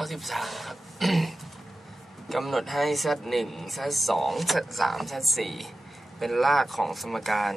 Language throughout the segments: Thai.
ข้อสิบสามครับกำหนดให้ z หนึ่ง z สอง z สาม z สี่เป็นรากของสมการ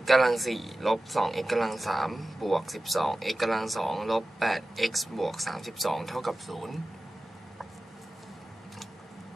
x กำลังสี่ลบสอง x กำลังสามบวกสิบสอง x กำลังสองลบแปด x บวกสามสิบสองเท่ากับศูนย์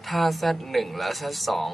ถ้า z หนึ่งและ z สอง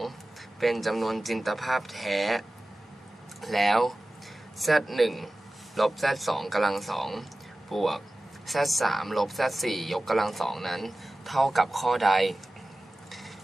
เป็นจำนวนจินตภาพแท้ แล้ว z หนึ่งลบ z สองกำลังสองบวก z สามลบ z สี่ยกกำลังสองนั้น เท่ากับข้อใด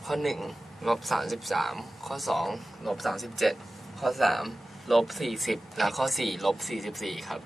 ข้อหนึ่งลบสามสิบสามข้อสองลบสามสิบเจ็ดข้อสามลบสี่สิบและข้อสี่ลบสี่สิบสี่ครับ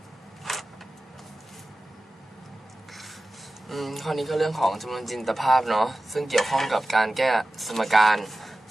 ข้อนี้ก็เรื่องของจำนวนจินตภาพเนาะซึ่งเกี่ยวข้องกับการแก้สมการ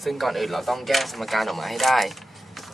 ซึ่งก่อนอื่นเราต้องแก้สมการออกมาให้ได้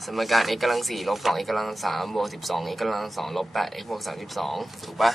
สมการ x กำลังสี่ลบสอง x กำลังสามบวกสิบสอง x กำลังสองลบแปด x บวกสามสิบสองถูกปะ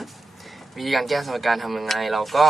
วิธีการแก้สมการทำยังไง เราก็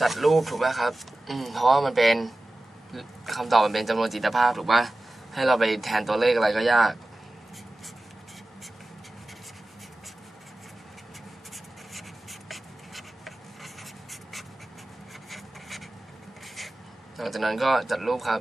จัดรูปถูกป่ะครับ อืมเพราะว่ามันเป็นคำตอบมันเป็นจำนวนจิตภาพถูกป่ะให้เราไปแทนตัวเลขอะไรก็ยากหลังจากนั้นก็จัดรูปครับ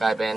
กลายเป็น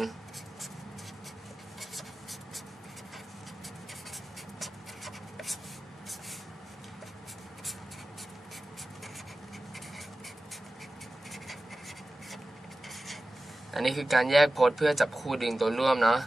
อันนี้คือการแยกโพสเพื่อจับคู่ดึงตัวร่วมเนาะ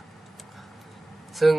ซึ่ง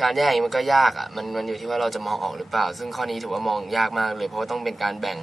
การแยกมันก็ยากอะ่ะมันมันอยู่ที่ว่าเราจะมองออกหรือเปล่า ซึ่งข้อนี้ถือว่ามองยากมากเลยเพราะว่าต้องเป็นการแบ่ง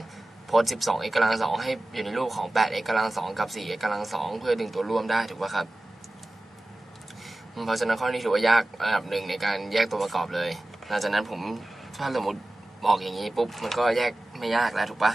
โพสต์12 x กำลัง2ให้อยู่ในรูปของ8 x กำลัง2กับ4 x กำลัง2เพื่อดึงตัวร่วมได้ถูกป่ะครับเพราะฉะนั้นข้อนี้ถือว่ายากอันดับหนึ่งในการแยกตัวประกอบเลย หลังจากนั้นผมถ้าสมมติบอกอย่างนี้ปุ๊บมันก็แยกไม่ยากแล้วถูกปะ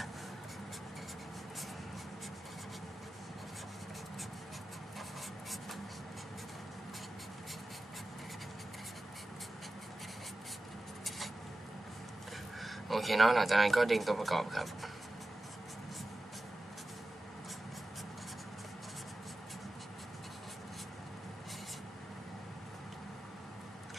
โอเคเนาะหลังจากนั้นก็ดึงตัวประกอบครับ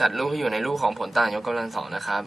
จัดรูปให้อยู่ในรูปของผลต่างยกกำลังสองนะครับ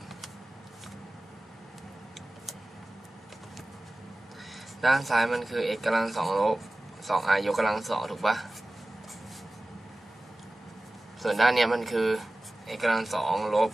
ด้านซ้ายมันคือ x กำลังสองลบสอง i ยกกำลังสองถูกปะส่วนด้านเนี้ยมันคือ x กำลังสองลบ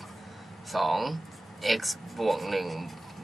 สอง x บวกหนึ่ง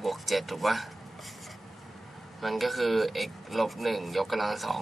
บวกเจ็ดถูกปะมันก็คือ x ลบหนึ่งยกกำลังสอง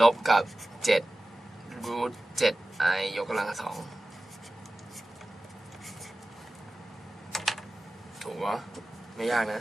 ลบกับเจ็ดรูทเจ็ด i ยกกำลังสองถูกปะไม่ยากนะ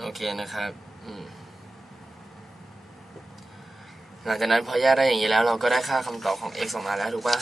โอเคนะครับ อืม หลังจากนั้นพอแยกได้อย่างนี้แล้ว เราก็ได้ค่าคำตอบของ x ออกมาแล้วถูกปะ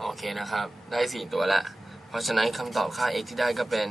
โอเคนะครับ ได้สี่ตัวแล้ว ราะฉะนั้นคำตอบค่า x ที่ได้ก็เป็น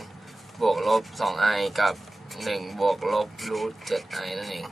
บวกลบ 2i กับ 1 บวกลบรูท 7i นั่นเอง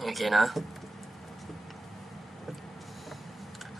โอเคนะ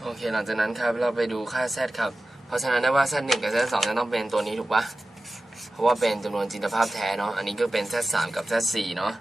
โอเค หลังจากนั้นครับเราไปดูค่า z ครับ เพราะฉะนั้นได้ว่า z 1กับ z 2จะต้องเป็นตัวนี้ถูกปะเพราะว่าเป็นจำนวนจินตภาพแท้เนาะ อันนี้ก็เป็น z 3กับ z 4เนาะ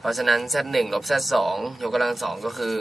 เพราะฉะนั้น z 1ลบ z 2ยกกำลังสองก็คือ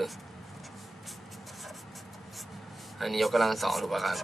อันนี้ยกกำลังสองถูกป่ะครับ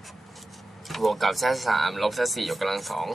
บวกกับ z 3ลบ z 4ยกกำลังสอง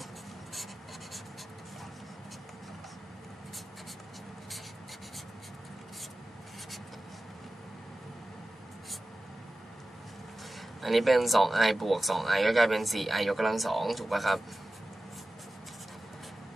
อันนี้เป็น 2i บวก 2i ก็กลายเป็น 4i ยกกำลังสองถูกป่ะครับ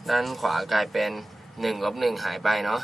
ด้านขวากลายเป็น1ลบ1หายไปเนาะ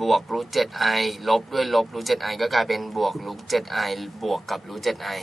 บวกรูท 7i ลบด้วยลบรูท 7i ก็กลายเป็นบวกรูท 7i บวกกับรูท 7i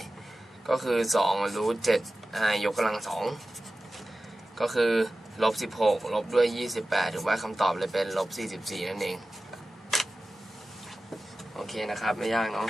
ก็คือ2รูท 7i ยกกำลังสองก็คือลบ16ลบด้วย 28ถือว่าคำตอบเลยเป็นลบ44 นั่นเอง โอเคนะครับ ไม่ยากเนาะ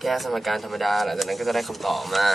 แก้สมการธรรมดาหลังจากนั้นก็จะได้คำตอบมา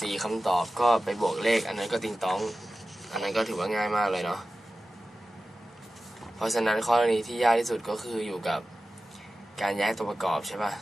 สี่คำตอบก็ไปบวกเลข อันนั้นก็ติงต้อง อันนั้นก็ถือว่าง่ายมากเลยเนาะเพราะฉะนั้นข้อนี้ที่ยากที่สุดก็คืออยู่กับการแยกตัวประกอบใช่ปะ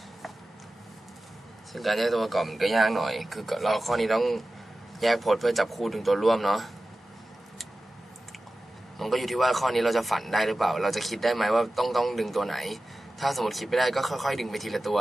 ซึ่งการแยกตัวประกอบมันก็ยากหน่อย คือเราข้อนี้ต้องแยกพจน์เพื่อจับคู่ถึงตัวร่วมเนาะ มันก็อยู่ที่ว่าข้อนี้เราจะฝันได้หรือเปล่า เราจะคิดได้ไหมว่าต้องต้องดึงตัวไหน ถ้าสมมติคิดไม่ได้ก็ค่อย ๆ ดึงไปทีละตัว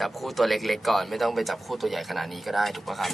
จับคู่ตัวเล็ก ๆ ก่อน ไม่ต้องไปจับคู่ตัวใหญ่ขนาดนี้ก็ได้ถูกปะครับ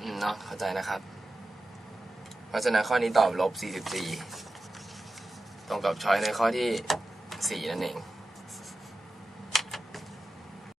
อืมเนาะเข้าใจนะครับ เพราะฉะนั้นข้อนี้ตอบลบ 44 ตรงกับช้อยในข้อที่ 4 นั่นเอง